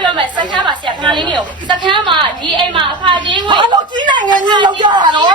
ပြောမယ်စခန်းမှာဆရာခဏလေးနေရောစခန်းမှာဒီအိမ်မှာအခါချင်းဝင်ဘာလို့ကြီးနိုင်ငံကြီးလောက်ကြတာတော့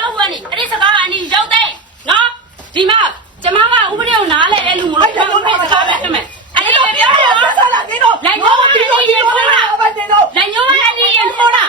တော့ဝင်နေအဲ့ဒီစကားကအနီရောက်တဲ့နော်ဒီမှာကျမကဥပဒေကိုနားလဲတဲ့လူမလို့ကျမဥပဒေစကားပဲဖြစ်မယ်အဲ့ဒီပဲပြောတယ်နော်ဆက်လာနေတော့လိုက်တော့ဒီလိုရင်ခေါ်တာဘာနေတော့လက်ညိုးကအနီရင်ခေါ်တာ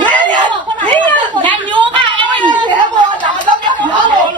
မင်းရမင်းရလက်ညိုးကအဲ့ဒီရဲဘော်ဒါတော့ပြောလို့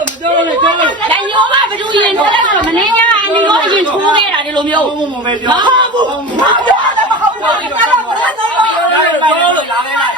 လက်ညိုးကဘယ်သူရင်ခေါ်လဲဆိုတော့မနေညာအနီရောအရင်ထိုးခဲ့တာဒီလိုမျိုးနော်မဟုတ်ဘူးမပြောတယ်မဟုတ်ဘူးအဲ့ဒါဘာလဲတော့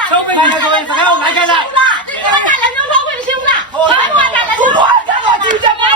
ချုပ်ပေးတယ်ဆိုရင်စကားကိုလိုက်ခဲ့လိုက် ဒီကနေ့လက်ညိုးထိုးခွင့်မရှိဘူးလားဘာလို့လဲလက်ညိုး ဘူးဘာကတော့ကြီးတယ် ခင်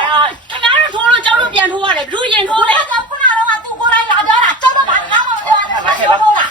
ဗျားတို့ထိုးလို့ကျောင်းတို့ပြန်ထိုးရတယ်ဘယ်သူရင်ထိုးလဲ ခုနကတော့သူကိုယ်တိုင်လာပြောတာကျောင်းတော့ဘာငါ့ကိုပြောတာဘာလို့ဟုတ်လား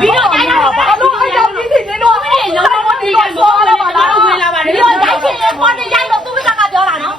ပြီးတော့တိုင်းတော့ဘာ ဘာလို့အဲ့ဒါကြီးနေတော့ မင်းလုံးလုံးဒီကဘောလာပါလားဝင်လာပါလေ ဒီလိုရိုက်ချင်တဲ့ပေါ်တင်ရိုက်တော့သူကပြောတာနော်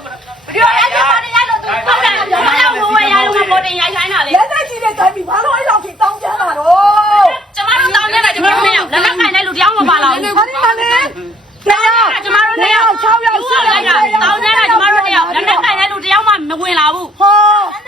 ဒီလိုရိုက်ချင်ပေါ်တင်ရိုက်တော့သူ ဟုတ်တယ်ဘာလို့ဝင်ရလို့ပေါ်တင်ရိုက်ခိုင်းတာလဲ လက်နဲ့ကြီးတဲ့တိုင်းဘာလို့အဲ့လောက်ကြီးတောင်းကြတာတော့ ကျမတို့တောင်းနေတာကျမတို့နဲ့လက်လက်ခံတဲ့လူတယောက်မပါလာဘူး ဟာဒီမှာလေနေရ ကျမတို့နဲ့6ယောက်6ယောက်ရှိလိုက်တာတောင်းနေတာကျမတို့နဲ့လက်လက်ခံတဲ့လူတယောက်မှမဝင်လာဘူး ဟော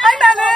အဲ့မဲ့လေ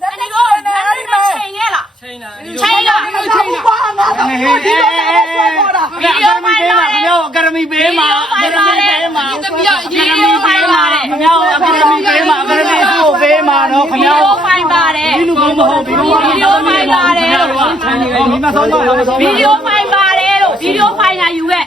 လက် အဲ့ နဲ့ ဒီ ကြီး တော့ တဲ့ အဲ့ အဲ့ ဒီ ဒီ တော့ မဲ့ ချိန်ခဲ့လား ချိန်တာ ချိန်လား အဲ့ဒါဘာ ငါတော့ဒီလိုနဲ့ဆွဲခေါ်တာဗီဒီယိုဖိုင်လာခင်ဗျားအကယ်ဒမီပေးမှာအကယ်ဒမီပေးမှာဒီတော့ဒီလိုဖိုင်ပါတယ်ခင်ဗျားအကယ်ဒမီပေးမှာအကယ်ဒမီကိုပေးမှာနော်ခင်ဒီဗျားလိုဖိုင်ပါတယ်ဒီလူမဟုတ်ဘူးဗီဒီယိုဖိုင်လာတယ်ခင်ဗျားတို့ကဆိုင်နေတယ်မိမဆောင်တော့မဆောင်ဗီဒီယိုဖိုင်ပါတယ်လို့ဗီဒီယိုဖိုင်လာယူခဲ့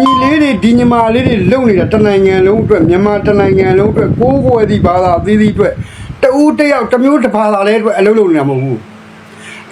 ညီလေးတွေဒီညီမလေးတွေလုံနေတာတနိုင်ငံလုံးအတွက်မြန်မာတနိုင်ငံလုံးအတွက်ကိုးကွယ်သည့်ဘာသာအသီးသီးအတွက်တဦးတစ်ယောက်တစ်မျိုးတစ်ဘာသာလေးအတွက်အလုပ်လုပ်နေတာမဟုတ်ဘူး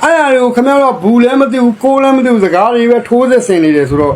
အဲ့ဒါတွေကိုခင်ဗျားတို့ကဘူးလည်းမသိဘူးကိုးလည်းမသိဘူးစကားတွေပဲထိုးစစ်ဆင်နေတယ်ဆိုတော့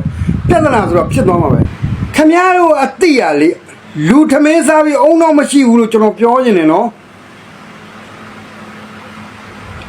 ပြဿနာဆိုတော့ဖြစ်သွားမှာပဲခင်ဗျားတို့အတိရလေလူထမင်းစားပြီးအုံတော့မရှိဘူးလို့ကျွန်တော်ပြောနေတယ်နော်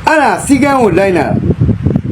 အဲ့ဒါစီကန်းကိုလိုက်လာ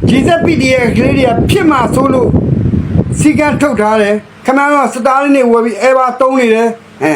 ဂျီဇက်ပီဒီရဲ့ကလေးတွေကဖြစ်မှာဆိုလို့စီကံထုတ်ထားတယ်ခမရတော့စတားလေးနေဝယ်ပြီးအဲဘာတုံးနေတယ်အဲ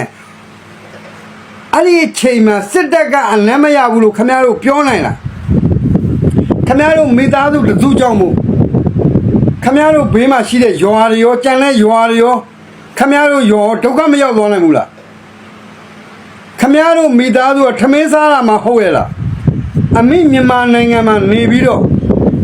အဲ့ဒီအချိန်မှာစစ်တပ်ကအလန်းမရဘူးလို့ခမရတို့ပြောနိုင်လား ခမရတို့မိသားစုတစုကြောင့်မို့ခမရတို့ဘေးမှာရှိတဲ့ရွာတွေရောကြံတဲ့ရွာတွေရောခမရတို့ရောဒုက္ခမရောက်သွားနိုင်ဘူးလားခမရတို့မိသားစုကထမင်းစားတာမှဟုတ်ရဲ့လားအမိမြန်မာနိုင်ငံမှာနေပြီးတော့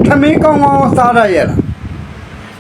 ထမင်းကောင်းကောင်းစားရရဲ့လား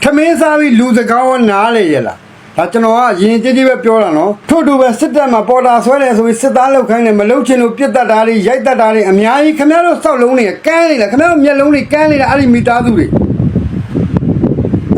ထမင်းစားပြီးလူစကားဝနားလေရလား ဒါကျွန်တော်ကရင်ကြည်ကြည်ပဲပြောတာနော်ထို့တူပဲစစ်တပ်မှာပေါ်တာဆွဲတယ်ဆိုပြီးစစ်သားလောက်ခိုင်းတယ်မလောက်ချင်လို့ပြစ်တတ်တာတွေရိုက်တတ်တာတွေအများကြီးခင်ဗျားတို့စောက်လုံးတွေကန်းနေလားခင်ဗျားတို့မျက်လုံးတွေကန်းနေတာအဲ့ဒီမိသားစုတွေ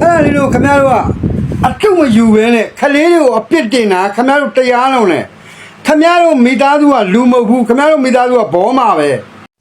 အဲ့ဒါလေးတို့ခင်ဗျားတို့ကအထုမယူပဲနဲ့ခလေးတွေကိုအပြစ်တင်တာခင်ဗျားတို့တရားလုံးနဲ့ခင်ဗျားတို့မိသားစုကလူမဟုတ်ဘူးခင်ဗျားတို့မိသားစုကဘောမှာပဲ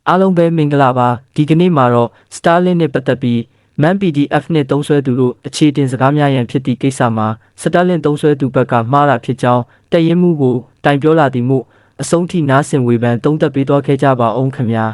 အားလုံးပဲမင်္ဂလာပါဒီကနေ့မှာတော့ Starlink နဲ့ပတ်သက်ပြီး Man PDF နဲ့သုံးဆွဲသူတို့အခြေတင်စကားများရန်ဖြစ်သည့်ကိစ္စမှာ Starlink သုံးဆွဲသူဘက်ကမှားတာဖြစ်ကြောင်းတည်ရင်မှုကိုတိုင်ပြောလာသည်မို့အဆုံးထိနားဆင်ဝေဖန်သုံးသပ်ပေးသွားခဲ့ကြပါအောင်ခင်ဗျာ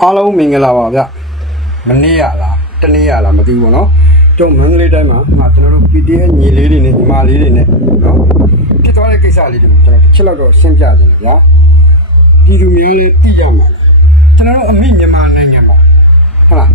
အားလုံးမင်္ဂလာပါဗျမနေ့ရလားတနေ့ရလားမသိဘူးပေါ့နော်တို့မန္တလေးတိုင်းမှာငါကျွန်တော်တို့ PDF ညီလေးတွေနဲ့ညီမလေးတွေနဲ့နော်ဖြစ်သွားတဲ့ကိစ္စလေးတွေကိုကျွန်တော်တစ်ချက်လောက်တော့ရှင်းပြခြင်းလေဗျာပြည်သူတွေသိရမှာကျွန်တော်တို့အမိမြန်မာနိုင်ငံမှာ ဟုတ်လား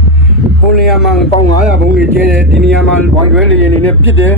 ပိုလီယာမှာပေါင်900ဘုံတွေကျဲတယ်ဒီနေရာမှာဝိုင်တွဲလေးတွေနဲ့ပြစ်တယ်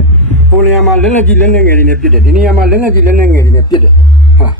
ပိုလီယာမှာလက်လက်ကြီးလက်လက်ငယ်တွေနဲ့ပြစ်တယ်ဒီနေရာမှာလက်လက်ကြီးလက်လက်ငယ်တွေနဲ့ပြစ်တယ်ဟုတ်လား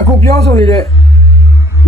အခုပြောဆိုနေတဲ့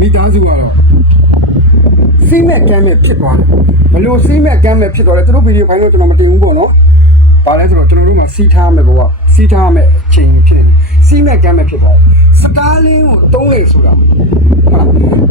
မိသားစုကတော့စီးမဲ့ကမ်းမဲ့ဖြစ်သွားတယ်ဘလို့စီးမဲ့ကမ်းမဲ့ဖြစ်သွားတယ်သူတို့ဗီဒီယိုဖိုင်တော့ကျွန်တော်မတင်ဘူးပေါ့နော်ဘာလဲဆိုတော့ကျွန်တော်တို့မှာစီးထားမယ်ဘောကစီးထားမယ်အချိန်ဖြစ်နေတယ်စီးမဲ့ကမ်းမဲ့ဖြစ်သွားတယ်စတားလင်းကိုတုံးနေဆိုတာဟုတ်လား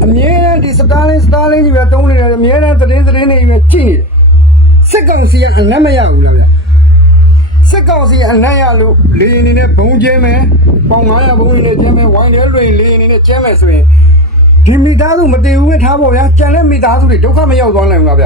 အမြဲတမ်းဒီစတားလင်းစတားလင်းကြီးပဲတုံးနေတယ်အမြဲတမ်းသတင်းသတင်းတွေပဲကြည့်နေတယ်စစ်ကောင်စီကအနက်မရဘူးလားဗျစစ်ကောင်စီအနက်ရလို့လေအနေနဲ့ဘုံကျဲမယ်ပေါင်900ဘုံအနေနဲ့ကျဲမယ်ဝိုင်းတဲလွင်လေအနေနဲ့ကျဲမယ်ဆိုရင်ဒီမိသားစုမတည်ဘူးပဲထားဖို့ဗျာကြံတဲ့မိသားစုတွေဒုက္ခမရောက်သွားနိုင်ဘူးလားဗျ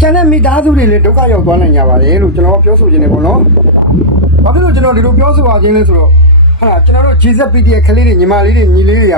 ကြံတဲ့မိသားစုတွေလည်းဒုက္ခရောက်သွားနိုင်ကြပါတယ်လို့ကျွန်တော်ပြောဆိုခြင်းနေပေါ့နော်ဘာဖြစ်လို့ကျွန်တော်ဒီလိုပြောဆိုပါခြင်းလဲဆိုတော့ဟာကျွန်တော်တို့ GZPT ရဲ့ကလေးတွေညီမလေးတွေညီလေးတွေက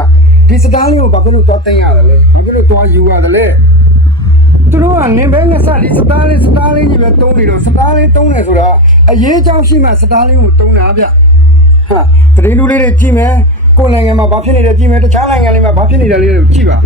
ဒီစတားလေးကိုဘာဖြစ်လို့သွားတင်ရတယ်လဲဘာဖြစ်လို့သွားယူရတယ်လဲသူတို့ကနေဘဲငါစဒီစတားလေးစတားလေးကြီးပဲတုံးနေတော့စတားလေးတုံးနေဆိုတာအရေးအကြောင်းရှိမှစတားလေးကိုတုံးတာဗျဟာတရင်လူလေးတွေကြည့်မယ်ကိုယ်နိုင်ငံမှာဘာဖြစ်နေတယ်ကြည့်မယ်တခြားနိုင်ငံလေးမှာဘာဖြစ်နေတယ်လေးတွေကိုကြည့်ပါ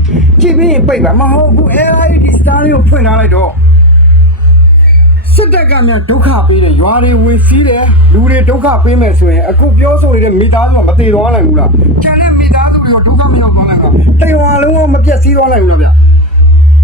ကြည့်ပြီးရင်ပိတ်ပါမဟုတ်ဘူးအဲအဲ့ဒီစတားလေးကိုဖွင့်ထားလိုက်တော့စစစ်တပ်ကများဒုက္ခပေးတယ်ရွာတွေဝင်စီးတယ်လူတွေဒုက္ခပေးမယ်ဆိုရင်အခုပြောဆိုနေတဲ့မိသားစုကမတည်သွားနိုင်ဘူးလားကျန်တဲ့မိသားစု တွေကဒုက္ခမရောက်သွားနိုင်ဘူးတရွာလုံးကမပြတ်စည်းသွားနိုင်ဘူးလားဗျ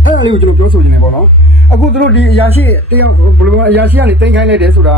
အဲ့ဒါလေးကိုကျွန်တော်ပြောဆိုနေတယ်ပေါ့နော်အခုသူတို့ဒီအရာရှိတယောက်ဘယ်လိုအရာရှိကနေတင်ခိုင်းလိုက်တယ်ဆိုတာ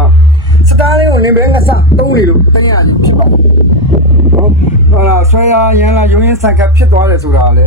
စတားလေးကိုနေပဲငါစသုံးနေလို့တင်ရခြင်းဖြစ်ပါဘူးနော်ဟာလားဆွဲရရန်လာရုံရင်းဆန်ကဖြစ်သွားတယ်ဆိုတာလေ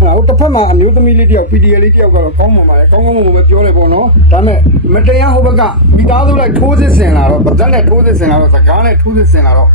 ဟိုတစ်ဖက်မှာအမျိုးသမီးလေးတယောက် PDL လေးတယောက်ကတော့ကောင်းမှန်ပါတယ်ကောင်းကောင်းမွန်မွန်ပဲပြောတယ်ပေါ့နော်ဒါပေမဲ့မတရားဟိုဘက်ကမိသားစုလိုက်ထိုးစစ်ဆင်လာတော့ဗဇက်နဲ့ထိုးစစ်ဆင်လာတော့စကားနဲ့ထိုးစစ်ဆင်လာတော့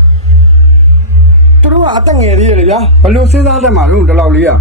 သူတို့ကအသက်ငယ်သေးတယ်လေဗျာဘယ်လိုစဉ်းစားတတ်မှာလို့ဒီလောက်လေးอ่ะ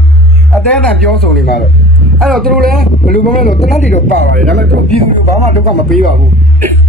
အသေးအတန်ပြောဆိုနေမှာတော့အဲ့တော့သူတို့လည်းဘယ်လိုမှမလို့တနတ်တီတော့ပါပါတယ်ဒါပေမဲ့သူတို့ပြည်သူတွေဘာမှဒုက္ခမပေးပါဘူး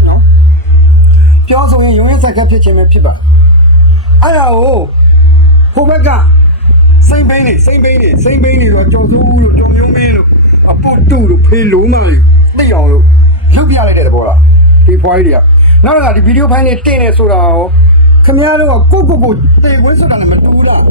နော်ပြောဆိုရင်ရုံရင်းဆက်ကဖြစ်ခြင်းပဲဖြစ်ပါအဲ့ဒါကိုဟိုဘက်ကစိမ့်ဘိန်းနေစိမ့်ဘိန်းနေစိမ့်ဘိန်းနေတော့ကြော်စိုးဦးလို့ကြော်မျိုးမင်းလို့အပုတ်တူလို့ဖေလုံးမိုင်းသိအောင်လို့ရုပ်ပြလိုက်တဲ့သဘောလားဒီဖွားကြီးတွေကနောက်ကဒီဗီဒီယိုဖိုင်တွေတင်နေဆိုတာရော ခမရတို့ကကိုကိုကိုတေခွင်းဆိုတာလည်းမတူဘူးလား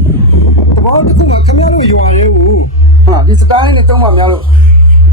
သဘောတစ်ခုမှခမရတို့ရွာရဲဘူးဟာဒီစတိုင်းနဲ့တုံးမှများလို့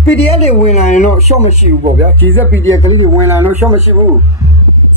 PDF တွေဝင်လာရင်တော့ short မရှိဘူးပေါ့ဗျာ GZ PDF ကလေးတွေဝင်လာရင်တော့ short မရှိဘူး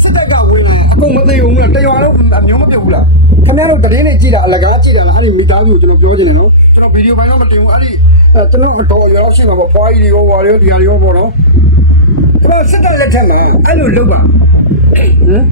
စစ်တပ်ကဝင်လာအကုန်မသိဘူးလားတရွာလုံးအမျိုးမပြုတ်ဘူးလားခင်ဗျားတို့တရင်နဲ့ကြည့်တာအလကားကြည့်တာလားအဲ့ဒီမိသားစုကိုကျွန်တော်ပြောချင်တယ်နော်ကျွန်တော်ဗီဒီယိုပိုင်းတော့မတင်ဘူးအဲ့ဒီအဲကျွန်တော်တော့ရောရှိမှာပေါ့ဖွားကြီးတွေရောဝါတွေရောဒီဟာတွေရောပေါ့နော်ခင်ဗျားစစ်တပ်လက်ထက်မှာအဲ့လိုလုပ်ပါဟမ်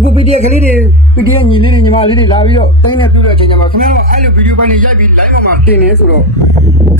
အခု PDF ကလေးတွေ PDF ညီလေးတွေညီမလေးတွေလာပြီးတော့တိုင်းနဲ့ပြုတ်တဲ့အချိန်ကျမှခင်ဗျားတို့အဲ့လိုဗီဒီယိုပိုင်းတွေရိုက်ပြီး live မှာတင်နေဆိုတော့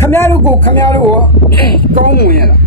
ခင်ဗျားတို့ကိုခင်ဗျားတို့ရောကောင်းမွန်ရလား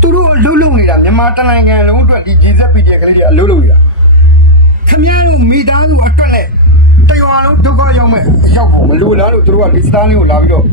သူတို့အလုပ်လုပ်နေတာမြန်မာတိုင်းနိုင်ငံလုံးအတွက်ဒီဂျေဇက်ပီတီကလေးတွေအလုပ်လုပ်နေတာခမရတို့မိသားစုအတွက်နဲ့တရွာလုံးဒုက္ခရောက်မဲ့အရောက်ကိုမလိုလားလို့သူတို့ကဒီစတားလေးကိုလာပြီးတော့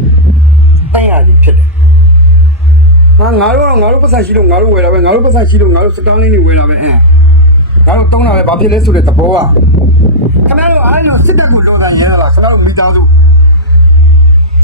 တိုင်းရခြင်းဖြစ်တယ်။ဟာငါတို့ကငါတို့ပတ်စံရှိလို့ငါတို့ဝယ်တာပဲငါတို့ပတ်စံရှိလို့ငါတို့စတားလေးတွေဝယ်တာပဲအဲ ငါတို့တုံးတာပဲဘာဖြစ်လဲဆိုတဲ့သဘောကခမရတို့အားလုံးစစ်တပ်ကိုလိုတာရရလားခမရတို့မိသားစု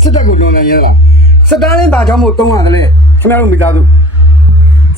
စစ်တပ်ကိုလိုတာရရလားစတားလေးဘာကြောင့်မို့တုံးရတယ်လဲခမရတို့မိသားစု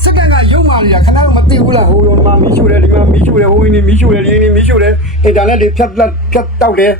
စက္ကန့်ကရုံမာနေတာခဏတော့မသိဘူးလားဟိုရောမှာမီးရှို့တယ်ဒီမှာမီးရှို့တယ်ဟိုင်းနေမီးရှို့တယ်ဒီနေမီးရှို့တယ်အင်တာနက်တွေဖြတ်လက်ဖြတ်တောက်တယ်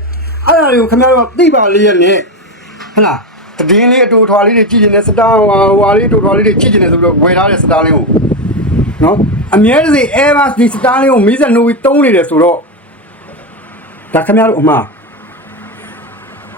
အဲ့ဒါတွေကိုခင်ဗျားတို့သိပါလေရဲ့နဲ့ဟလားတည်င်းလေးအတူထွာလေးတွေကြည့်နေတယ်စတာဟွာဟွာလေးအတူထွာလေးတွေကြည့်နေတယ်ဆိုပြီးတော့ဝယ်ထားတဲ့စတာလေးကိုနော် အမြဲတစေ Airbus ဒီစတာလေးကိုမီးစက်နိုးပြီးတုံးနေတယ်ဆိုတော့ဒါခင်ဗျားတို့အမှား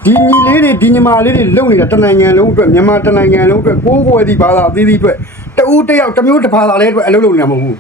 ဒီညီလေးတွေဒီညီမလေးတွေလုံနေတာတနိုင်ငံလုံးအတွက်မြန်မာတနိုင်ငံလုံးအတွက်ကိုးကွယ်သည့်ဘာသာအသီးသီးအတွက်တဦးတစ်ယောက်တစ်မျိုးတစ်ဘာသာလေးအတွက်အလုပ်လုပ်နေတာမဟုတ်ဘူး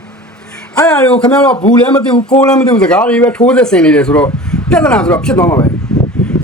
အဲ့ဒါတွေကိုခင်ဗျားတို့ဘူးလည်းမသိဘူးကိုးလည်းမသိဘူးစကားတွေပဲထိုးသက်ဆင်နေတယ်ဆိုတော့ပြဿနာဆိုတော့ဖြစ်သွားမှာပဲ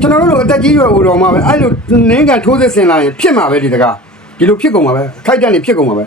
ကျွန်တော်တို့လိုအသက်ကြီးရွယ်ဦးတော်မှာပဲအဲ့လိုနင်းကန်ထိုးသက်ဆင်လာရင်ဖြစ်မှာပဲဒီစကားဒီလိုဖြစ်ကုန်မှာပဲအခိုက်အတန့်နေဖြစ်ကုန်မှာပဲ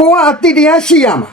ကိုကအတိတရားရှိရမှာ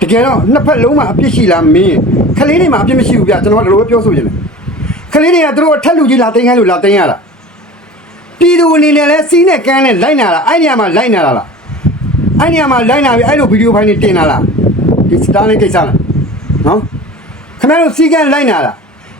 တကယ်တော့နှစ်ဖက်လုံးမှာအပြစ်ရှိလားမင်းခလေးတွေမှာအပြစ်မရှိဘူးဗျကျွန်တော်ကဒီလိုပဲပြောဆိုချင်တယ်ကလေးတွေကသူတို့အထက်လူကြီးလာသိမ်းခိုင်းလို့လာသိမ်းရတာပြည်သူအနေနဲ့လဲစီးနဲ့ကန်းနဲ့လိုက်နာတာအဲ့နေရာမှာလိုက်နာတာလားအဲ့နေရာမှာလိုက်နာပြီးအဲ့လိုဗီဒီယိုဖိုင်တွေတင်တာလားဒီစတားလေးကိစ္စလားနော်ခင်ဗျားတို့စီးကန်းလိုက်နာတာ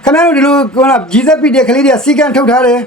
ခင်ဗျားတို့ဒီလိုကောလားဂျီဇက်ပီတဲ့ကလေးတွေကစီးကန်းထုတ်ထားတယ်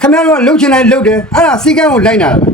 ခင်ဗျားတို့ကလှုပ်ချင်တိုင်းလှုပ်တယ်အဲ့ဒါစီးကန်းကိုလိုက်နာတာလား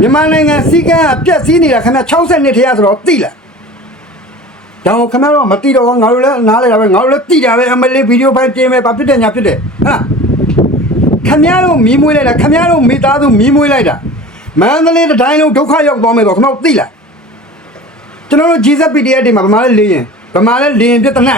မြန်မာနိုင်ငံစီးကန်းကပြက်စီးနေတာခင်ဗျာ60နှစ်ထဲရဆိုတော့သိလားဒါကိုခင်ဗျားတို့ကမသိတော့ဘူးငါတို့လည်းနားလဲတာပဲငါတို့လည်းသိတာပဲအမလေးဗီဒီယိုဖိုင်တင်မယ်ဘာဖြစ်တယ်ညာဖြစ်တယ်ဟမ်ခင်ဗျားတို့မီးမွေးလိုက်တာခင်ဗျားတို့မိသားစုမီးမွေးလိုက်တာမန္တလေးတစ်တိုင်းလုံးဒုက္ခရောက်သွားမယ်ဆိုခင်ဗျားတို့သိလားကျွန်တော်တို့ Jesus PDF တွေမှာဗမာလဲလေရင်ဗမာလဲလေရင်ပြဿနာ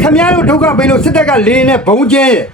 ခင်ဗျားတို့ဒုက္ခပေးလို့စစ်တပ်ကလေရင်နဲ့ဘုံကျဲရဲ့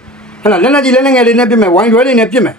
ဟဲ့လားလက်လက်ကြီးလက်လက်ငယ်လေးနဲ့ပြစ်မယ်ဝိုင်းရွဲလေးနဲ့ပြစ်မယ်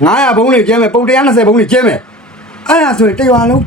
900ဘုံလေးကျဲမယ်ပုံ120ဘုံလေးကျဲမယ်အဲ့ဒါဆိုရင်တရွာလုံး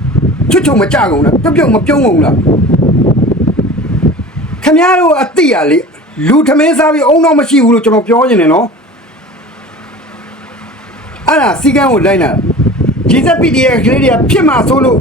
ချွတ်ချုံမကြကုန်လားပြုတ်ပြုတ်မပြုံးကုန်လားခင်ဗျားတို့အတိရလေလူထမင်းစားပြီးအုံတော့မရှိဘူးလို့ကျွန်တော်ပြောနေတယ်နော်အဲ့ဒါစီကန်းကိုလိုက်နာဂျီဇက်ပီဒီရဲ့ကလေးတွေကဖြစ်မှာဆိုလို့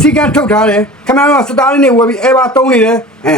စီကန်းထုတ်ထားတယ်ခင်ဗျားတို့စတားလေးနေဝယ်ပြီးအဲဘာတုံးနေတယ်အဲ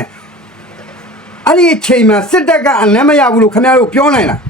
အဲ့ဒီအချိန်မှာစစ်တပ်ကအနမ်းမရဘူးလို့ခင်ဗျားတို့ပြောနိုင်လား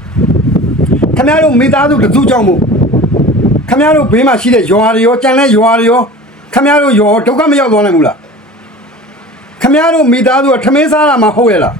ခင်ဗျားတို့မိသားစုတစုကြောင့်မို့ခမရတို့ဘေးမှာရှိတဲ့ရွာတွေရောကြံတဲ့ရွာတွေရောခမရတို့ရောဒုက္ခမရောက်သွားနိုင်ဘူးလားခမရတို့မိသားစုကထမင်းစားတာမှဟုတ်ရဲ့လား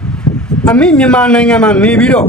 အမိမြန်မာနိုင်ငံမှာနေပြီးတော့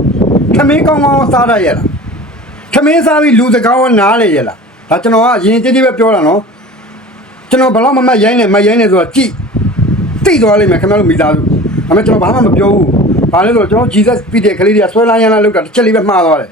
ထမင်းကောင်းကောင်းစားရရဲ့လားထမင်းစားပြီးလူစကားရောနားလေရဲ့လားဒါကျွန်တော်ကအရင်ကြည့်ကြည့်ပဲပြောတာနော်ကျွန်တော်ဘယ်တော့မှမရိုင်းနဲ့မရိုင်းနဲ့ဆိုတော့ကြည့်သိသွားလိမ့်မယ်ခမရတို့မိသားစုဒါပေမဲ့ကျွန်တော်ဘာမှမပြောဘူးဘာလဲဆိုတော့ကျွန်တော် Jesus ပြည့်တဲ့ကလေးတွေကဆွဲလန်းရမ်းလာလောက်တာတစ်ချက်လေးပဲမှားသွားတယ်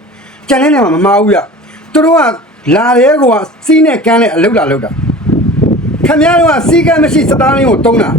ကြံတဲ့နေရာမှာမမှားဘူးရသူတို့ကလာတဲ့ကောစီးနဲ့ကန်းနဲ့အလုတ်လာလုတ်တာခင်ဗျားတို့ကစီးကန်းမရှိစတားလင်းကိုတုံးတာ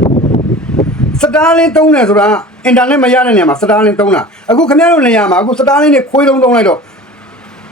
စတားလင်းတုံးတယ်ဆိုတာအင်တာနက်မရတဲ့နေရာမှာစတားလင်းတုံးတာအခုခင်ဗျားတို့နေရာမှာအခုစတားလင်းနဲ့ခွေးတုံးတုံးလိုက်တော့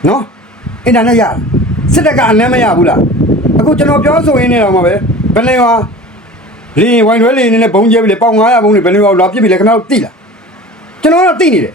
နော်အင်တာနက်ရစစ်တပ်ကအနမ်းမရဘူးလားအခုကျွန်တော်ပြောဆိုရင်းနေတော့မှာပဲဘယ်နေရောလင်းဝိုင်းတွဲလင်းနဲ့ဘုံကျဲပြီလေပေါင်900ဘုံတွေဘယ်နေရောလာပြစ်ပြီလေခင်ဗျားတို့သိလားကျွန်တော်တော့သိနေတယ်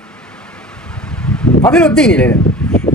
ဘာဖြစ်လို့သိနေလဲ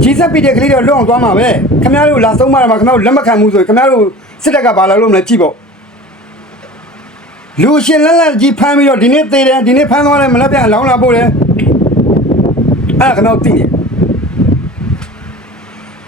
ဂျီဆက်ပီတဲ့ကလေးတွေလွတ်အောင်သွားမှာပဲခင်ဗျားတို့လာဆုံးမရမှာခင်ဗျားတို့လက်မခံဘူးဆိုရင်ခင်ဗျားတို့စစ်တပ်ကဘာလာလို့မလဲကြည့်ပေါ့လူရှင်လက်လက်ကြီးဖမ်းပြီးတော့ဒီနေ့သေးတယ်ဒီနေ့ဖမ်းသွားတယ်မလက်ပြန်အလောင်းလာပို့တယ်အဲ့ဒါခင်ဗျားတို့သိနေ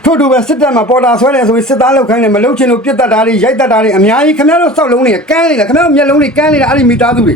ထို့တူပဲစစ်တပ်မှာပေါ်တာဆွဲတယ်ဆိုရင်စစ်သားလောက်ခိုင်းတယ်မလုပ်ချင်လို့ပြစ်တတ်တာတွေရိုက်တတ်တာတွေအများကြီးခင်ဗျားတို့စောက်လုံးတွေကန်းနေတာခင်ဗျားတို့မျက်လုံးတွေကန်းနေတာအဲ့ဒီမိသားစုတွေ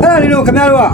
အဲ့ဒါလေးတို့ခင်ဗျားတို့က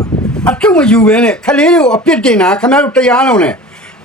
အထုမယူပဲနဲ့ခလေးတွေကိုအပြစ်တင်တာခင်ဗျားတို့တရားလုံးနဲ့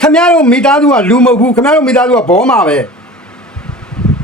ခင်ဗျားတို့မိသားစုကလူမဟုတ်ဘူးခင်ဗျားတို့မိသားစုကဘောမှာပဲ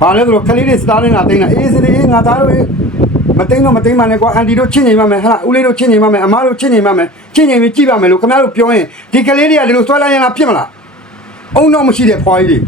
ဘာလဲဆိုတော့ခလေးတွေစတားနေတာတင်းတာအေးစလေးငါသားတို့အေးမသိမ်းတော့မသိမ်းပါနဲ့ကွာအန်တီတို့ချစ်နေပါမယ်ဟာဦးလေးတို့ချစ်နေပါမယ်အမတို့ချစ်နေပါမယ်ချစ်နေပြီးကြည့်ပါမယ်လို့ခင်ဗျားတို့ပြောရင်ဒီကလေးတွေကဒီလိုဆွဲလိုက်ရင်လားပြစ်မလားအုံတော့မရှိတဲ့ဖွားကြီးတွေ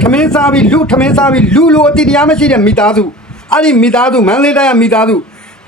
ထမင်းစားပြီးလူထမင်းစားပြီးလူလိုအတိတရားမရှိတဲ့မိသားစုအဲ့ဒီမိသားစုမန္တလေးတိုင်းကမိသားစု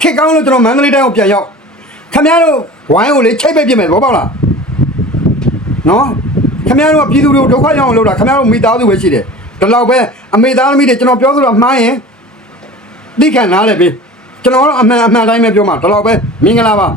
ခက်ကောင်းလို့ကျွန်တော်မန္တလေးတိုင်းကိုပြန်ရောက်ခမရတို့ဝိုင်းကိုလေချိတ်ပိတ်ပြစ်မယ်ဘောပေါက်လား နော်ခမရတို့ကပြည်သူတွေကိုဒုက္ခရောက်အောင်လုပ်တာခမရတို့မိသားစုပဲရှိတယ်ဒီလောက်ပဲအမေသားသမီးတွေကျွန်တော်ပြောဆိုတော့မှားရင်သိခံနားလေပြီကျွန်တော်တို့အမှန်အမှန်တိုင်းပဲပြောမှာဒီလောက်ပဲမင်္ဂလာပါ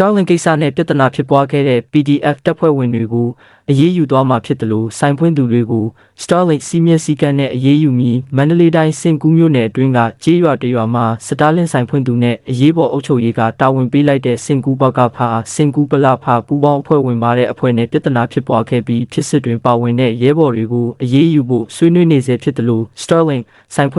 Starlink ကိစ္စနဲ့ပြဿနာဖြစ်ပွားခဲ့တဲ့ PDF တပ်ဖွဲ့ဝင်တွေကိုအရေးယူသွားမှာဖြစ်တယ်လို့စိုင်ဖွင့်သူတွေကို Starlink စီးမြဲစည်းကမ်းနဲ့အရေးယူပြီးမန္တလေးတိုင်းစင်ကူးမြို့နယ်အတွင်းကကြေးရွာတရွာမှာ Starlink စိုင်ဖွင့်သူနဲ့အရေးပေါ်အုပ်ချုပ်ရေးကတာဝန်ပေးလိုက်တဲ့စင်ကူးဘကဖာစင်ကူးပလဖာပူပေါင်းအဖွဲ့ဝင်ပါတဲ့အဖွဲ့နဲ့ပြဿနာဖြစ်ပွားခဲ့ပြီးဖြစ်စစ်တွင်ပါဝင်တဲ့ရဲဘော်တွေကိုအရေးယူဖို့ဆွေးနွေးနေစေဖြစ်တယ်လို့ Starlink စိုင်ဖွ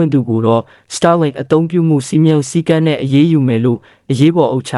င့်သူကိုတော့ Starlink အသုံးပြုမှုစီးမြဲစည်းကမ်းနဲ့အရေးယူမယ်လို့အရေးပေါ်အုပ်ချ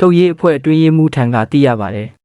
ထုတ်ရေးအဖွဲ့အတွင်းရေးမှူးထံကသိရပါတယ်။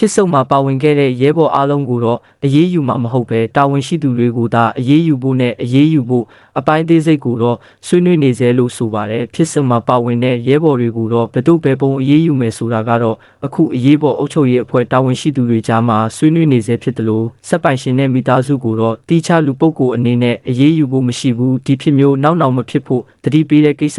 ဖြစ်စုံမှာပါဝင်ခဲ့တဲ့ရဲဘော်အားလုံးကိုတော့အရေးယူမှာမဟုတ်ပဲတာဝန်ရှိသူတွေကိုသာအရေးယူဖို့နဲ့အရေးယူဖို့အပိုင်းသေးစိတ်ကိုတော့ဆွေးနွေးနေစေလို့ဆိုပါတယ်။ဖြစ်စုံမှာပါဝင်တဲ့ရဲဘော်တွေကိုတော့ဘယ်သူဘယ်ပုံအရေးယူမယ်ဆိုတာကတော့အခုအရေးပေါ်အုပ်ချုပ်ရေးအဖွဲ့တာဝန်ရှိသူတွေကြားမှာဆွေးနွေးနေစေဖြစ်တယ်လို့စက်ပိုင်ရှင်နဲ့မိသားစုကိုတော့တီးခြားလူပုဂ္ဂိုလ်အနေနဲ့အရေးယူဖို့မရှိဘူးဒီဖြစ်မျိုးနောက်နောက်မဖြစ်ဖို့တတိပေးတဲ့ကိစ္စ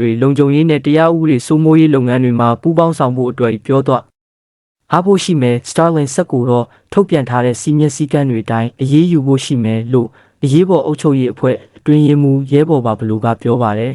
တွေလုံခြုံရေးနဲ့တရားဥပဒေစိုးမိုးရေးလုပ်ငန်းတွေမှာပူးပေါင်းဆောင်ဖို့အတွက်ပြောတော့ အားဖို့ရှိမယ် Starlink ဆက်ကိုတော့ထုတ်ပြန်ထားတဲ့စီးမျက်စည်းကမ်းတွေအတိုင်းအရေးယူဖို့ရှိမယ်လို့အရေးပေါ်အုပ်ချုပ်ရေးအဖွဲ့အတွင်းရေးမှူးရဲဘော်ပါဘလူကပြောပါတယ်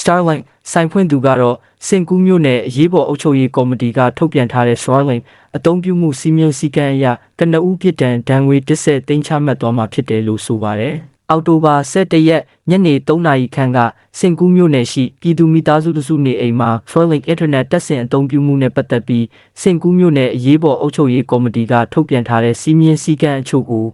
Starlink စိုင်ဖွင့်သူကတော့စင်ကူးမြို့နယ်အရေးပေါ်အုပ်ချုပ်ရေးကော်မတီကထုတ်ပြန်ထားတဲ့ Starlink အသုံးပြုမှုစီမံစည်းကမ်းအရကနဦးပြစ်ဒဏ်ဒဏ်ငွေတစ်သိန်းချမှတ်သွားမှာဖြစ်တယ်လို့ဆိုပါတယ်။ အောက်တိုဘာ17ရက်ညနေ3နာရီခန့်ကစင်ကူးမြို့နယ်ရှိပြည်သူမိသားစုတစုနေအိမ်မှာ Starlink Internet တက်ဆင်အသုံးပြုမှုနဲ့ပတ်သက်ပြီးစင်ကူးမြို့နယ်အရေးပေါ်အုပ်ချုပ်ရေးကော်မတီကထုတ်ပြန်ထားတဲ့စီမင်းစည်းကမ်းအချို့ကို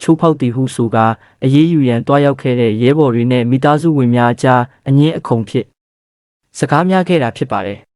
ချိုးဖောက်တည်ဟုဆိုကာအရေးယူရန်တွားရောက်ခဲ့တဲ့ရဲဘော်တွေနဲ့မိသားစုဝင်များအကြားအငင်းအခုံဖြစ်စကားများခဲ့တာဖြစ်ပါတယ်။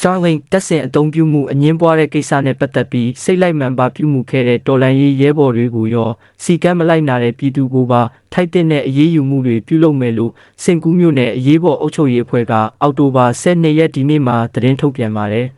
Starlink တက်ဆင်အသုံးပြုမှုအငင်းပွားတဲ့ကိစ္စနဲ့ပတ်သက်ပြီးစိတ်လိုက်မှန်ပါပြုမှုခဲ့တဲ့တော်လန်ရေးရဲဘော်တွေကိုရောစီကမ်းမလိုက်နာတဲ့ပြည်သူကိုပါထိုက်တဲ့အရေးယူမှုတွေပြုလုပ်မယ်လို့စင်ကူးမြို့နယ်အရေးပေါ်အုပ်ချုပ်ရေးအဖွဲ့ကအောက်တိုဘာ12ရက်ဒီနေ့မှာသတင်းထုတ်ပြန်ပါတယ်။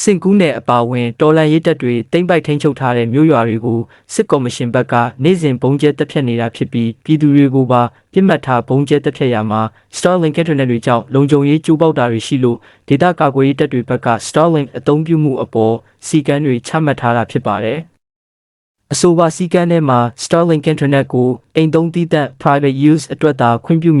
စင်ကူးနယ်အပါအဝင်တော်လန်ရေးတပ်တွေတိမ့်ပိုက်ထိန်းချုပ်ထားတဲ့မြို့ရွာတွေကိုစစ်ကော်မရှင်ဘက်ကနေ့စဉ်ဘုံကျဲတပ်ဖြတ်နေတာဖြစ်ပြီးပြည်သူတွေကိုပါပြစ်မှတ်ထားဘုံကျဲတပ်ဖြတ်ရမှာ Starlink Internet တွေကြောင့်လုံခြုံရေးကျူးပေါက်တာတွေရှိလို့ဒေတာကာကွယ်ရေးတပ်တွေဘက်က Starlink အသုံးပြုမှုအပေါ်စီကမ်းတွေချမှတ်ထားတာဖြစ်ပါတယ်။အဆိုပါစီကမ်းထဲမှာ Starlink Internet ကိုအိမ်သုံးသီးသန့် private use အတွက်သာခွင့်ပြုမ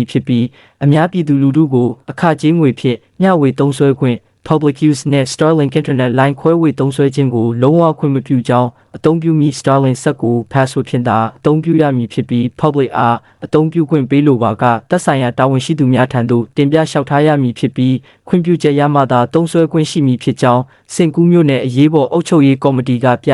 ည်ဖြစ်ပြီးအများပြည်သူလူထုကိုအခကြေးငွေဖြင့်မျှဝေသုံးစွဲခွင့် public use နဲ့ Starlink Internet line ခွဲဝေသုံးစွဲခြင်းကိုလုံးဝခွင့်မပြုကြောင်းအသုံးပြုမည့် Starlink ဆက်ကို password ဖြင့်သာအသုံးပြုရမည်ဖြစ်ပြီး public အားအသုံးပြုခွင့်ပေးလိုပါကသက်ဆိုင်ရာတာဝန်ရှိသူများထံသို့တင်ပြလျှောက်ထားရမည်ဖြစ်ပြီးခွင့်ပြုချက်ရမှသာသုံးစွဲခွင့်ရှိမည်ဖြစ်ကြောင်းစင်ကူးမြို့နယ်အရေးပေါ်အုပ်ချုပ်ရေးကော်မတီကပြ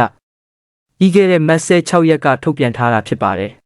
ပြီးခဲ့တဲ့ message 6ရက်ကထုတ်ပြန်ထားတာဖြစ်ပါတယ်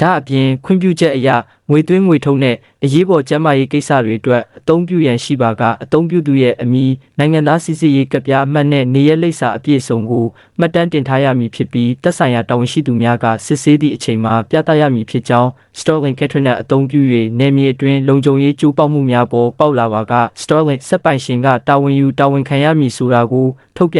ဒါအပြင်ခွင့်ပြုချက်အရငွေသွင်းငွေထုတ်နဲ့အရေးပေါ်ကျန်းမာရေးကိစ္စတွေအတွက်အသုံးပြုရန်ရှိပါကအသုံးပြုသူရဲ့အမည်နိုင်ငံသားစစ်စစ်ရေးကပ်ပြားအမှတ်နဲ့နေရက်လိပ်စာအပြည့်စုံကိုမှတ်တမ်းတင်ထားရမည်ဖြစ်ပြီးသက်ဆိုင်ရာတာဝန်ရှိသူများကစစ်ဆေးသည့်အချိန်မှာပြသရမည်ဖြစ်ကြောင်း Sterling Catrinet အသုံးပြု၍နယ်မြေအတွင်းလုံခြုံရေးကြိုးပေါက်မှုများပေါ်ပေါက်လာပါက Sterling စက်ပိုင်ရှင်ကတာဝန်ယူတာဝန်ခံရမည်ဆိုတာကိုထုတ်ပြ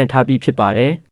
န်ထားပြီးဖြစ်ပါတယ်။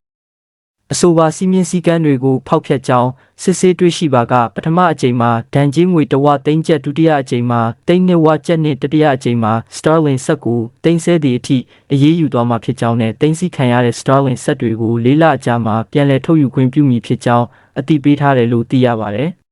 အဆိုပါစီမင်းစည်းကမ်းတွေကိုဖောက်ဖျက်ကြောင်းစစ်ဆေးတွေ့ရှိပါကပထမအကြိမ်မှာဒဏ်ကြေးငွေတစ်ဝသိန်းကျပ်ဒုတိယအကြိမ်မှာသိန်းနှစ်ဝကျပ်နှင့်တတိယအကြိမ်မှာ Starling ဆက်ကိုသိန်းဆဲသည့်အထိအရေးယူသွားမှာဖြစ်ကြောင်းနဲ့သိန်းစီခံရတဲ့ Starling ဆက်တွေကိုလေးလအကြာမှာပြန်လည်ထုတ်ယူခွင့်ပြုမည်ဖြစ်ကြောင်းအတည်ပြုထားတယ်လို့သိရပါတယ်။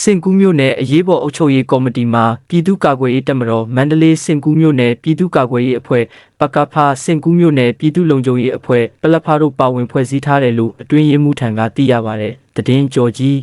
စင်ကူးမြို့နယ်အရေးပေါ်အုပ်ချုပ်ရေးကော်မတီမှပြည်သူ့ကာကွယ်ရေးတပ်မတော်မန္တလေးစင်ကူးမြို့နယ်ပြည်သူ့ကာကွယ်ရေးအဖွဲ့ပကဖာစင်ကူးမြို့နယ်ပြည်သူ့လုံခြုံရေးအဖွဲ့ပလက်ဖာတို့ပါဝင်ဖွဲ့စည်းထားတယ်လို့အတွင်းရေးမှူးထံကသိရပါတယ်။တည်င်းကြော်ကြီး